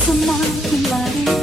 someone who